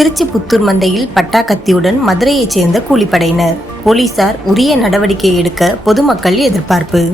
திருச்சி புத்தூர் மந்தையில் பட்டா கத்தியுடன் மதுரையைச் சேர்ந்த கூலிப்படையினர். போலீசார் உரிய நடவடிக்கை எடுக்க பொதுமக்கள் எதிர்பார்ப்பு.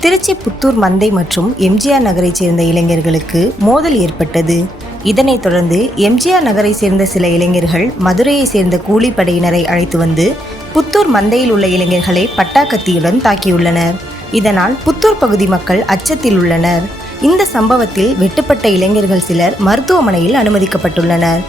திருச்சி புத்தூர் மந்தை மற்றும் எம்ஜிஆர் நகரைச் சேர்ந்த இளைஞர்களுக்கு மோதல் ஏற்பட்டது. இதனைத் தொடர்ந்து எம்ஜிஆர் நகரை சேர்ந்த சில இளைஞர்கள் மதுரையை சேர்ந்த கூலிப்படையினரை அழைத்து வந்து புத்தூர் மந்தையில் உள்ள இளைஞர்களை பட்டா கத்தியுடன் தாக்கியுள்ளனர். இதனால் புத்தூர் பகுதி மக்கள் அச்சத்தில் உள்ளனர். இந்த சம்பவத்தில் வெட்டுப்பட்ட இளைஞர்கள் சிலர் மருத்துவமனையில் அனுமதிக்கப்பட்டுள்ளனர்.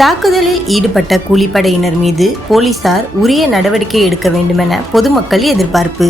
தாக்குதலில் ஈடுபட்ட கூலிப்படையினர் மீது போலீசார் உரிய நடவடிக்கை எடுக்க வேண்டுமென பொதுமக்கள் எதிர்பார்ப்பு.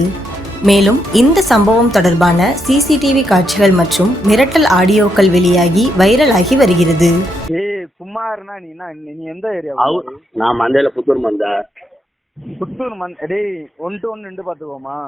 மேலும் இந்த சம்பவம் தொடர்பான சிசிடிவி காட்சிகள் மற்றும் மிரட்டல் ஆடியோக்கள் வெளியாகி வைரலாகி வருகிறது. ஏய் குமார்னா நீ என்ன நீ நீ எந்த ஏரியா அவ நான் மந்தையில புத்தூர் மந்தா. புத்தூர் மண் டேய் ஒன் டு ஒன் நின்று பாத்துக்கோமா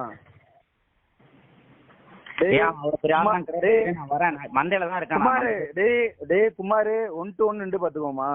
மந்தையில தான் இருக்கேன். குமார் நான். டேய் டேய் குமார் ஒன் டு ஒன் நின்று பாத்துக்கோமா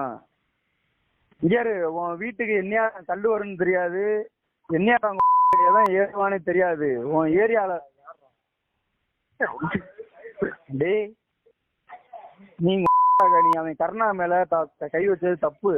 இங்க உன் வீட்டுக்கு என்னையா தள்ளு வரும்னு தெரியாது. என்னையா தான் ஏறுவானே தெரியாது. உன் ஏரியால டேய் நீ நீ அவன் கருணா மேல த- கை வச்சது தப்பு.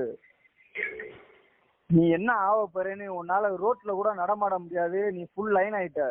நீ என்ன ஆக போறேன்னு உன்னால ரோட்ல கூட நடமாட முடியாது. நீ ஃபுல் லைன் ஆயிட்ட.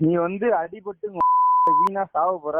நீ வந்து அடிபட்டு வீணா சாவ போற.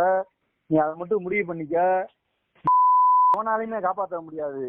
நீ அதை மட்டும் முடிவு பண்ணிக்க. போனாலையுமே காப்பாற்ற முடியாது.